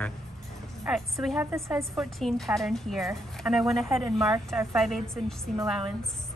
Okay. All right, so we have the size 14 pattern here, and I went ahead and marked our 5 8 inch seam allowance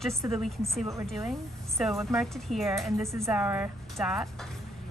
just so that we can see what we're doing. So I've marked it here, and this is our dot,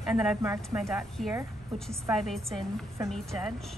and then I've marked my dot here, which is 5 8 in from each edge.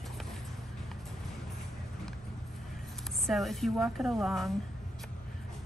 So if you walk it along,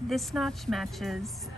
this notch matches,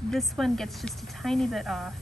this one gets just a tiny bit off,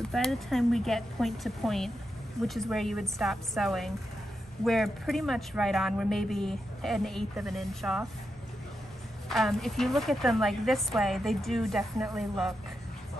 But by the time we get point to point, which is where you would stop sewing, we're pretty much right on. We're maybe an eighth of an inch off. Um, if you look at them like this way, they do definitely look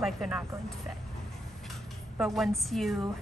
like they're not going to fit. But once you,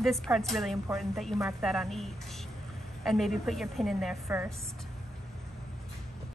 this part's really important that you mark that on each and maybe put your pin in there first